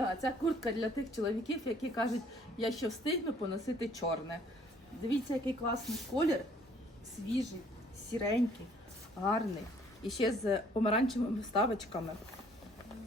Так, ця куртка для тих чоловіків, які кажуть, я ще встигну поносити чорне. Дивіться, який класний колір, свіжий, сіренький, гарний. І ще з помаранчевими вставочками,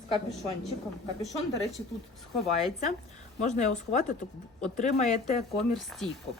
з капюшончиком. Капюшон, до речі, тут сховається. Можна його сховати, то отримаєте комір стійку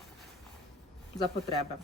за потреби.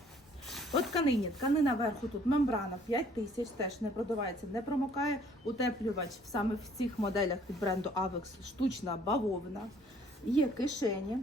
По тканині. Тканина верху тут мембрана 5 тисяч, теж не продувається, не промокає. Утеплювач саме в цих моделях від бренду Avex штучна бавовна. Є кишені.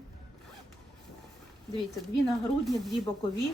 Дивіться, дві нагрудні, дві бокові.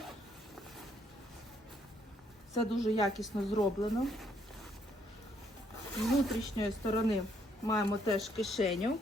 Це дуже якісно зроблено. З внутрішньої сторони маємо теж кишеню.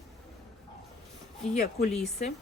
Є куліси.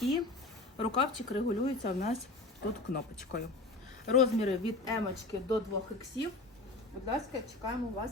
І рукавчик регулюється в нас тут кнопочкою. Розміри від емочки до 2 іксів. Будь ласка, чекаємо вас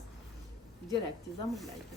в Директі. Замовляйте.